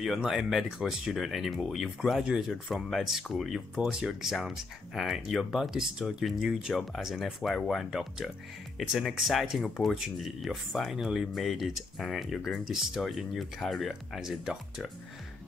You're not a medical student anymore. You've graduated from med school, you've passed your exams, and you're about to start your new job as an FY1 doctor. It's an exciting opportunity. You've finally made it, and you're going to start your new career as a doctor.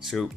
So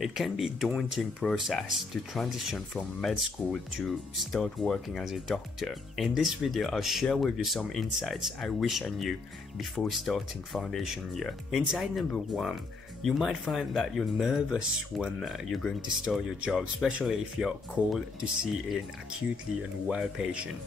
it can be a daunting process to transition from med school to start working as a doctor. In this video, I'll share with you some insights I wish I knew before starting foundation year. Insight number one, you might find that you're nervous when uh, you're going to start your job, especially if you're called to see an acutely unwell patient.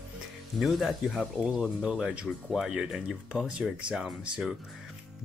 Know that you have all the knowledge required and you've passed your exam, so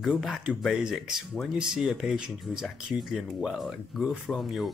Go back to basics. When you see a patient who's acutely unwell, go from your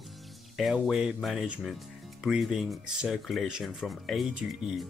airway management, breathing, circulation from A to E.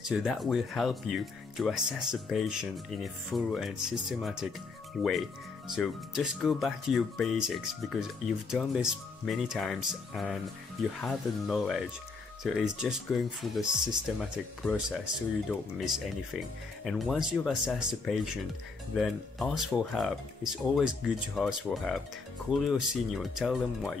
So that will help you to assess the patient in a thorough and systematic way. So just go back to your basics because you've done this many times and you have the knowledge so it's just going through the systematic process so you don't miss anything. And once you've assessed the patient, then ask for help. It's always good to ask for help. Call your senior, tell them what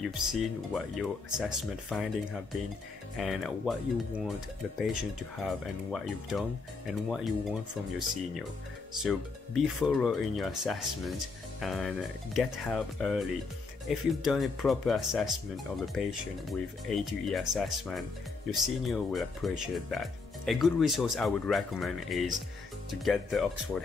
you've seen, what your assessment finding have been, and what you want the patient to have, and what you've done, and what you want from your senior. So be thorough in your assessment and get help early. If you've done a proper assessment of the patient with A to E assessment, your senior will appreciate that. A good resource I would recommend is to get the Oxford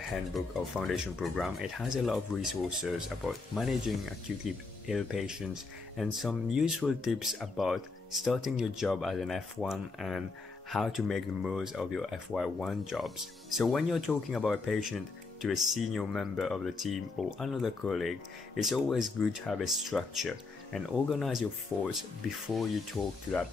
Handbook of Foundation Program. It has a lot of resources about managing acutely ill patients and some useful tips about starting your job as an F1 and how to make the most of your FY1 jobs. So when you're talking about a patient, to a senior member of the team or another colleague, it's always good to have a structure and organize your thoughts before you talk to that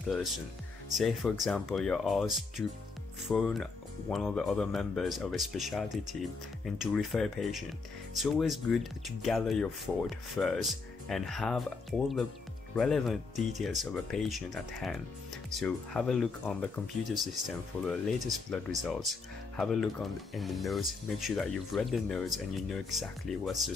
person. Say, for example, you're asked to phone one of the other members of a specialty team and to refer a patient. It's always good to gather your thought first and have all the relevant details of a patient at hand. So have a look on the computer system for the latest blood results have a look on in the notes. Make sure that you've read the notes and you know exactly what's the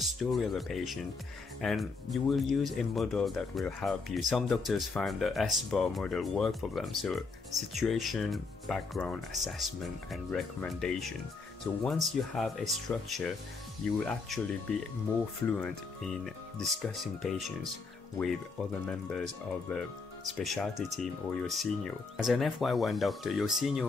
story of the patient. And you will use a model that will help you. Some doctors find the SBAR model work for them. So situation background assessment and recommendation. So once you have a structure you will actually be more fluent in discussing patients with other members of the specialty team or your senior. As an FY1 doctor, your senior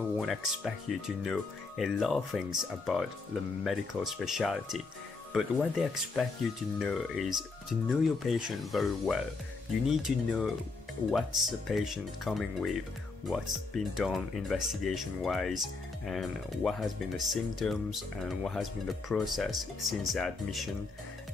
won't expect you to know a lot of things about the medical specialty, but what they expect you to know is to know your patient very well. You need to know what's the patient coming with, what's been done investigation wise, and what has been the symptoms and what has been the process since the admission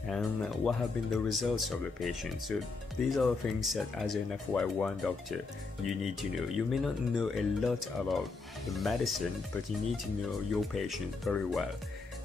and what have been the results of the patient. So these are the things that as an FY1 doctor you need to know. You may not know a lot about the medicine, but you need to know your patient very well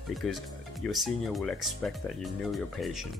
because your senior will expect that you know your patient.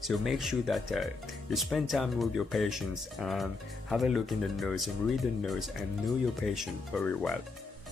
So make sure that uh, you spend time with your patients and have a look in the notes and read the notes and know your patient very well.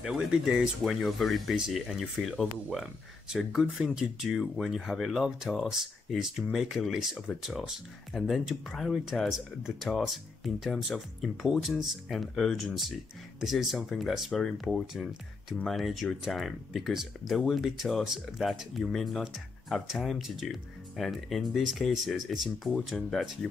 There will be days when you're very busy and you feel overwhelmed. So a good thing to do when you have a lot of tasks is to make a list of the tasks and then to prioritize the tasks in terms of importance and urgency. This is something that's very important to manage your time because there will be tasks that you may not have time to do. And in these cases, it's important that you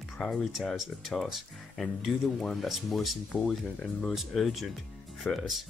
prioritize the task and do the one that's most important and most urgent first.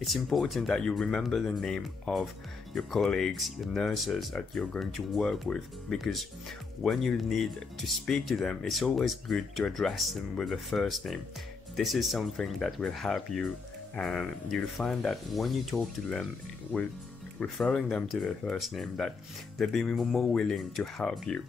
It's important that you remember the name of your colleagues, the nurses that you're going to work with, because when you need to speak to them, it's always good to address them with the first name. This is something that will help you, and you'll find that when you talk to them with referring them to their first name, that they'll be more willing to help you.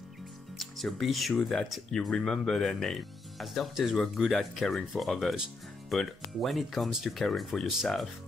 So be sure that you remember their name. As doctors, we're good at caring for others, but when it comes to caring for yourself,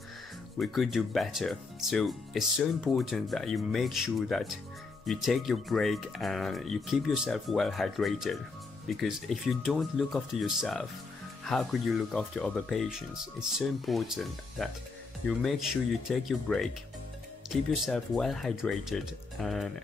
we could do better. So it's so important that you make sure that you take your break and you keep yourself well hydrated. Because if you don't look after yourself, how could you look after other patients? It's so important that you make sure you take your break, keep yourself well hydrated, and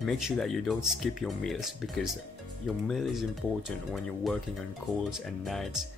make sure that you don't skip your meals because your meal is important when you're working on calls and nights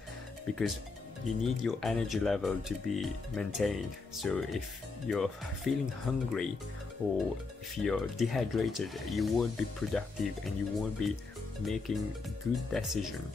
because you need your energy level to be maintained. So if you're feeling hungry or if you're dehydrated, you won't be productive and you won't be making good decision.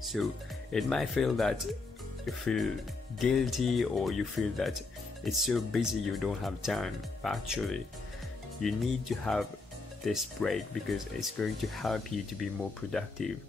So it might feel that you feel guilty or you feel that it's so busy you don't have time. But actually, you need to have this break because it's going to help you to be more productive.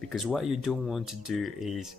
Because what you don't want to do is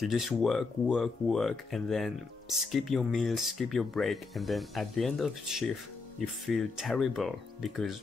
to just work, work, work, and then skip your meals, skip your break, and then at the end of shift, you feel terrible because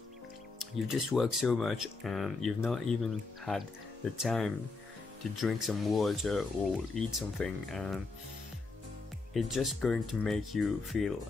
you've just worked so much and you've not even had the time to drink some water or eat something, and it's just going to make you feel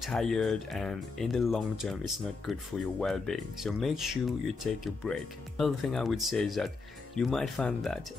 tired and in the long term it's not good for your well-being. So make sure you take your break. Another thing i would say is that you might find that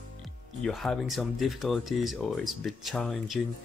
you're having some difficulties or it's a bit challenging,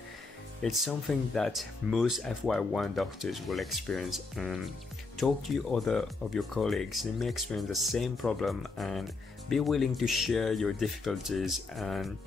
it's something that most FY1 doctors will experience. And talk to other of your colleagues, they may experience the same problem and be willing to share your difficulties. And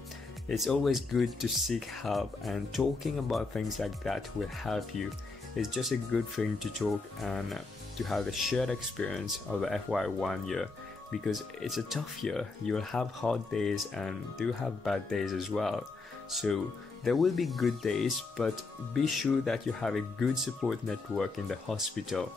it's always good to seek help, and talking about things like that will help you. It's just a good thing to talk and to have a shared experience of the FY1 year because it's a tough year. You'll have hard days and do have bad days as well. So there will be good days, but be sure that you have a good support network in the hospital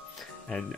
and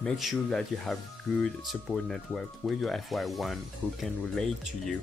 make sure that you have good support network with your FY1 who can relate to you.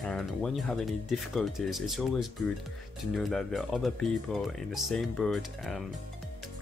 And when you have any difficulties, it's always good to know that there are other people in the same boat and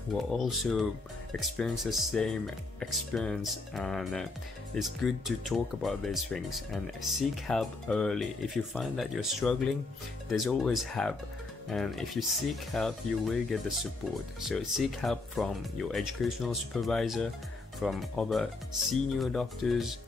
will also experience the same experience and uh, it's good to talk about these things and seek help early. If you find that you're struggling there's always help. And if you seek help you will get the support. So seek help from your educational supervisor from other senior doctors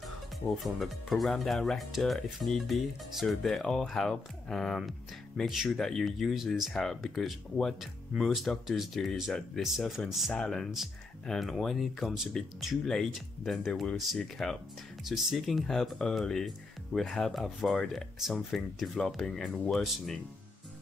or from the program director if need be. So they all help um, make sure that you use this help because what most doctors do is that they suffer in silence and when it comes a bit too late then they will seek help. So seeking help early will help avoid something developing and worsening.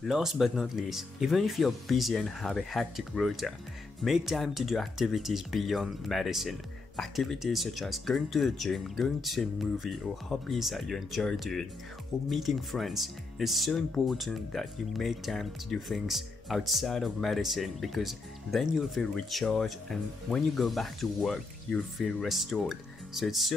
Last but not least even if you're busy and have a hectic rota make time to do activities beyond medicine. Activities such as going to the gym, going to a movie, or hobbies that you enjoy doing, or meeting friends, it's so important that you make time to do things outside of medicine because then you'll feel recharged and when you go back to work, you'll feel restored. So it's so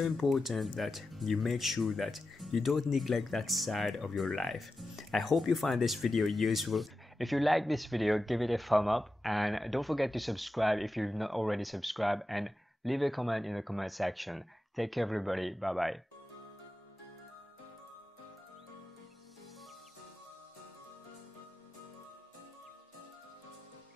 important that you make sure that you don't neglect that side of your life. I hope you find this video useful. If you like this video, give it a thumb up and don't forget to subscribe if you've not already subscribed and leave a comment in the comment section. Take care everybody. Bye bye.